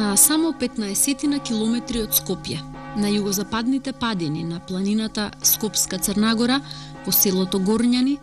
На само 15 на километри од Скопје, на југозападните падини на планината Скопска Црнагора, по селото Горњани,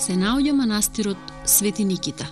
се наоѓа манастирот Свети Никита.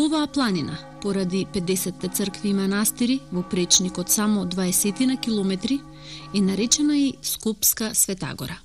Оваа планина, поради 50 цркви и манастири во пречник од само 20 на километри, е наречена и Скопска Светагора.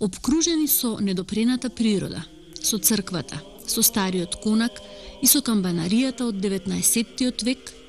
Обкружени со недопрената природа, со црквата, со стариот конак и со камбанаријата од 19 век,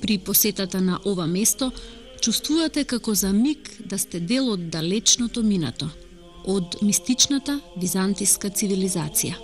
при посетата на ова место, чувствувате како за миг да сте дел од далечното минато, од мистичната византиска цивилизација.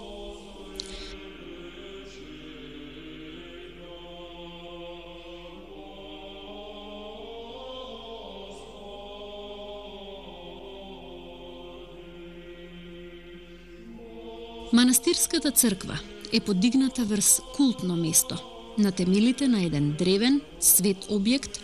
Манастирската црква е подигната врз култно место, на темелите на еден древен, свет објект,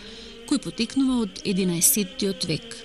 кој потекнува од 11 век,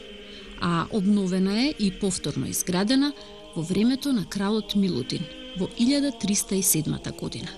а обновена е и повторно изградена во времето на кралот Милутин во 1307 година.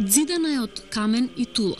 Дзидана е од камен и тула,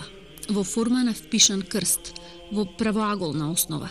во форма на впишан крст, во правоаголна основа,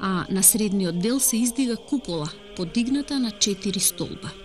а на средниот дел се издига купола, подигната на четири столба –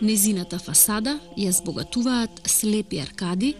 Незината фасада ја збогатуваат слепи аркади,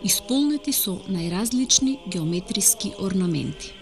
исполнети со најразлични геометриски орнаменти.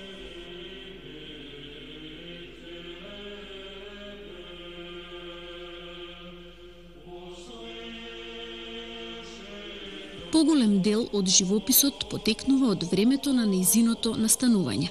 Поголем дел од живописот потекнува од времето на неизиното настанување,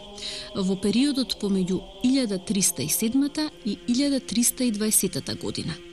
во периодот помеѓу 1307 и 1320 година –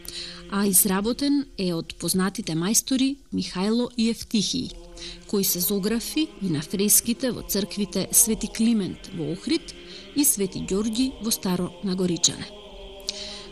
а изработен е од познатите мајстори Михајло и Евтихиј, кои се зографи и на фреските во црквите Свети Климент во Охрид и Свети Ѓорги во Старо Нагоричане.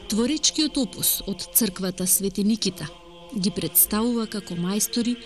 Творечкиот опус од црквата Свети Никита ги представува како мајстори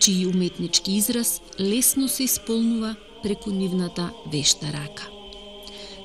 чиј уметнички израз лесно се исполнува преку нивната вешта рака.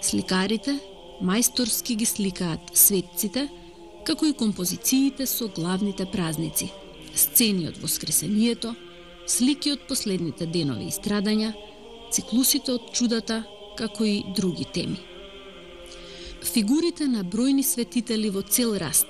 Сликарите мајсторски ги сликаат светците – како и композициите со главните празници, сцени од Воскресението, слики од последните денови и страдања, циклусите од чудата, како и други теми. Фигурите на бројни светители во цел раст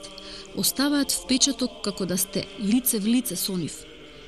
оставаат впечаток како да сте лице в лице со нив,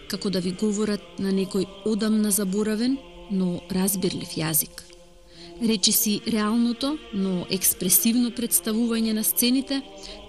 како да ви говорат на некој одамна заборавен, но разбирлив јазик. Речи си реалното, но експресивно представување на сцените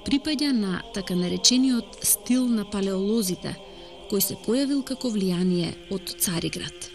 припаѓа на така наречениот стил на палеолозите, кој се појавил како влијание од Цариград.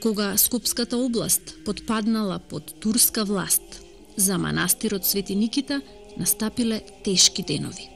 Кога Скопската област подпаднала под турска власт, за манастирот Свети Никита – настапиле тешки денови.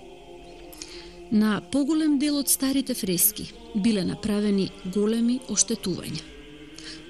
На поголем дел од старите фрески биле направени големи оштетувања.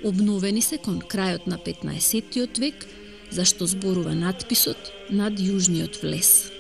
Обновени се кон крајот на 15 век, зашто зборува надписот над јужниот влез.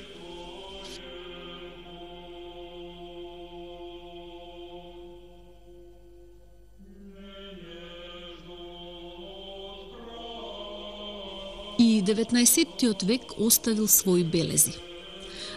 19-тиот век оставил своји белези.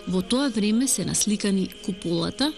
Во тоа време се насликани куполата,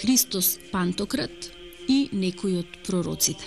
Христос Пантократ и некои од пророците.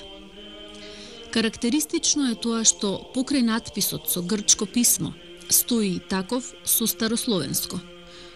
Карактеристично е тоа што покрај надписот со грчко писмо стои и таков со старословенско,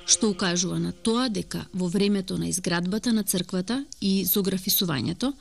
што укажува на тоа дека во времето на изградбата на црквата и зографисувањето,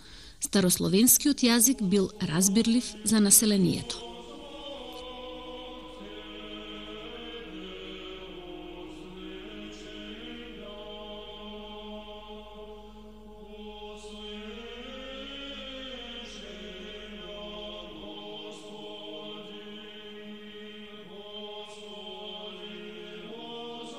старословенскиот јазик бил разбирлив за населението.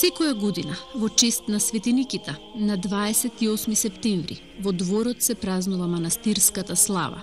Секоја година, во чест на Свети Никита, на 28 септември, во дворот се празнува манастирската слава,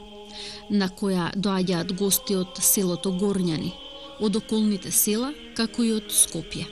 на која доаѓаат гости од селото Горњани, од околните села, како и од Скопје.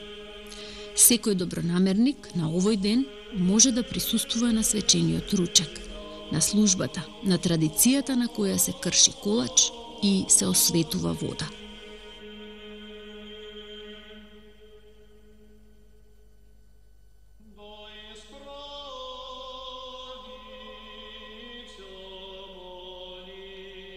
Секој добронамерник на овој ден може да присуствува на свечениот ручек, на службата, на традицијата на која се крши колач и се осветува вода.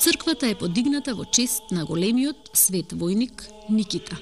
Црквата е подигната во чест на големиот свет војник Никита,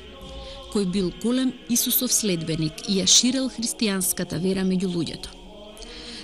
кој бил голем Исусов следбеник и ја ширел христијанската вера меѓу луѓето.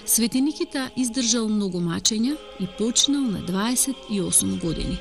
Свети Никита издржал многу мачења и почнал на 28 години,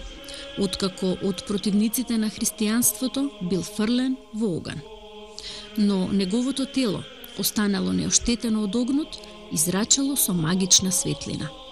откако од противниците на христијанството бил фрлен во оган. Но неговото тело останало неоштетено од огнот, израчало со магична светлина –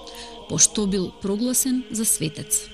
пошто бил прогласен за светец.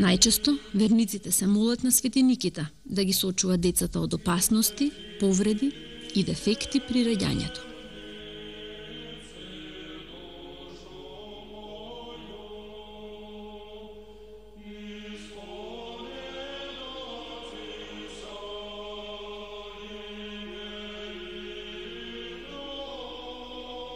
Најчесто, верниците се молат на Свети Никита да ги сочува децата од опасности, повреди и дефекти при раѓањето.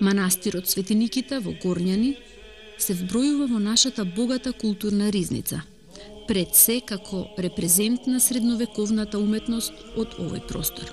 Манастирот Свети Никита во Горњани се вбројува во нашата богата културна ризница, пред се како репрезент на средновековната уметност од овој простор.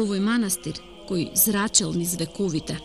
Овој манастир, кој зрачел низ вековите,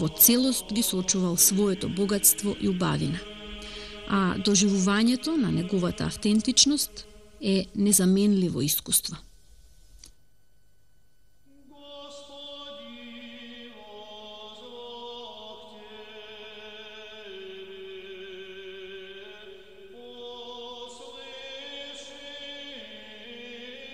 во целост ги сочувал своето богатство и убавина, а доживувањето на неговата автентичност е незаменливо искуство.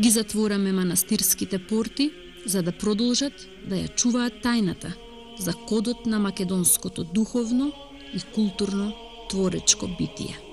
Ги затвораме манастирските порти за да продолжат да ја чуваат тајната за кодот на македонското духовно и културно творечко битие.